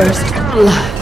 First blood.